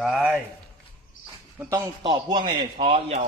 ได้ มันต้องต่อพ่วงเลยช้อเอียว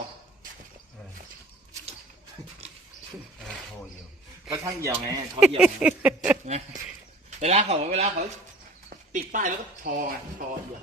เออเออโทรอยู่ก็ช่างเอียวไงช้อเอียวไงนะเวลาเขาเวลาเขาติดป้ายแล้วก็ชอไงชอเอียว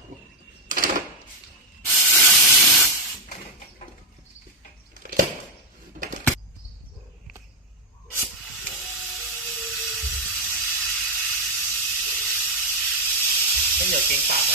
ไม่เหลือเกรงปาก แ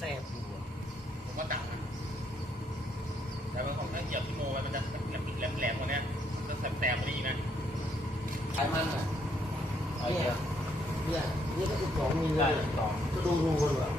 ซ่บอยู่อะ ผมว่าต่างนะแต่บางของถ้าเหยียบที่โมไว้มันจะแหลมแหลมแหลมกว่าเนี้ยมันจะแสบแสบกว่านี้อีกนะ ไขมันอะ เอาเยอะ เนี่ยนี่ ก็สิบสองมิ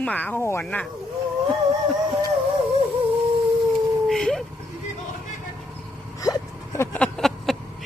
หมาหอนอะ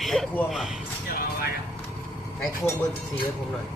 ไอ้ควงอะเนี่ยเอาอะไรอะไอ้ควงเบอร์สี่ให้ผมหน่อย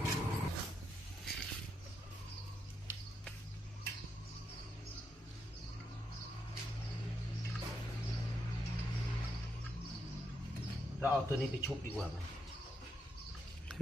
เราเอาตัวนี้ไปชุบดีกว่าไหม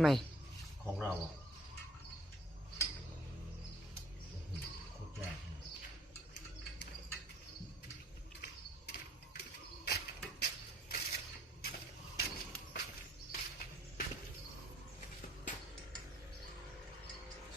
ไม่ของเราอะโคตรยากเลย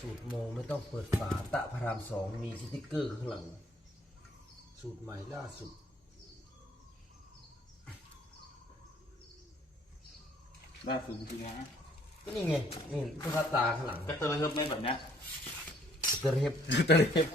สูตรโมไม่ต้องเปิดฝาตะพระรามสองมีสติกเกอร์ข้างหลัง สูตรใหม่ล่าสุดได้สูงจริงๆนะก็นี่ไง นี่ตุ๊กตาข้างหลังกระเตยเฮิบไม่แบบเนี้ยกระเทียบกระเตยเฮิบ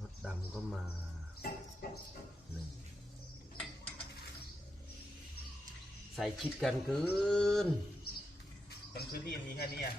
รถดำก็มาหนึ่ง ใส่ชิดกันเกินมันพื้นที่มันมีแค่นี้อะ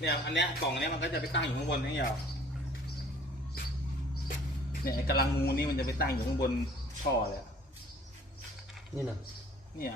เนี่ยอันเนี้ยกล่องอันเนี้ยมันก็จะไปตั้งอยู่ข้างบนนี่เหรอเนี่ยไอ้กำลังงูนี่มันจะไปตั้งอยู่ข้างบนท่อเลยอะนี่นะเนี่ย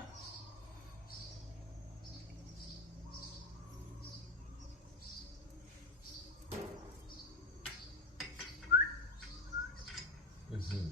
อื้อหือ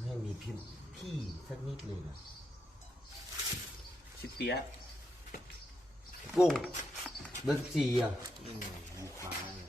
ไม่มีพิมพ์ พี่สักนิดเลยนะชิดเปียะกุ้งเบอร์สี่อะนี่ไงมีฟ้าเนี่ย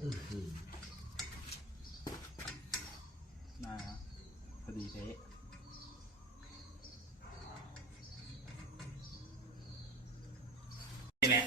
อื้อหือ นะพอดีเป๊ะนี่แหละ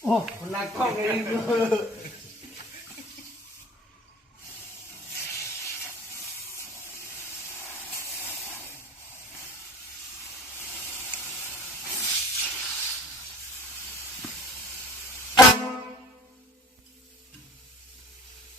โอ้คนนักกล้องเอง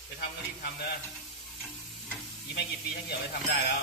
ไปทำก็รีบทำเนอะอีกไม่กี่ปีช่างเหี่ยวไปทำได้แล้ว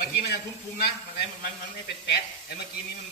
มื่อกี้มันยังทุ้มๆนะ มันไม่มันมันไม่เป็นแก๊สไอ้เมื่อกี้นี้มัน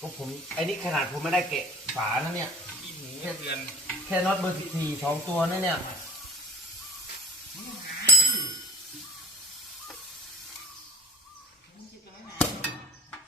ก็ผมไอ้นี่ขนาดผมไม่ได้แกะฝานะเนี่ย ขี้หมูเดือนแค่น็อตเบอร์สิบสี่สองตัวนั่นเนี่ย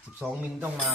สิบสองมิลต้องมา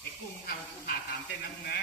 ไอ้กุ้งทำกูผ่าสามเส้นนะมึงนะ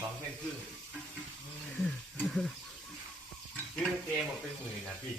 สองเส้นครึ่ง ชื่อเจหมดเป็นหมื่นนะพี่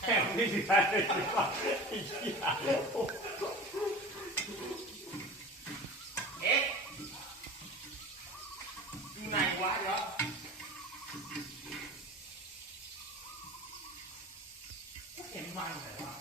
แค่ไม่ได้เลยว่าไอ้เหี้ยเอ๊ะอยู่ไหนวะเดี๋ยวเห็นมันไหนวะ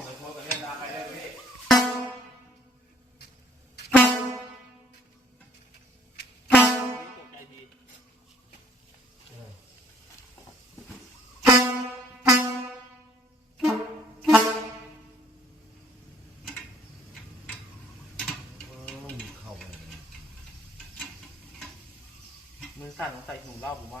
สันของสัยหนูเหล้าผมว่า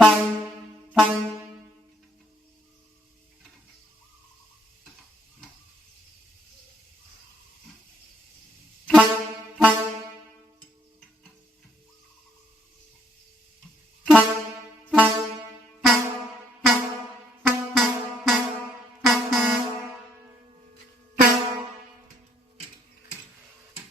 ฟัง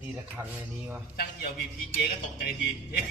ตีระฆังในนี้วะช่างเหี่ยวบีบทีเจก็ตกใจทีเอ๊ะ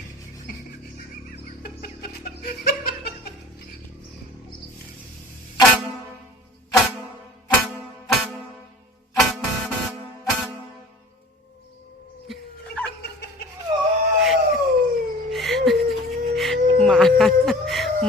หมา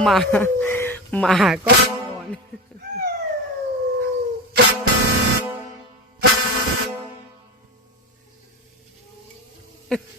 หมาหมาก็นอน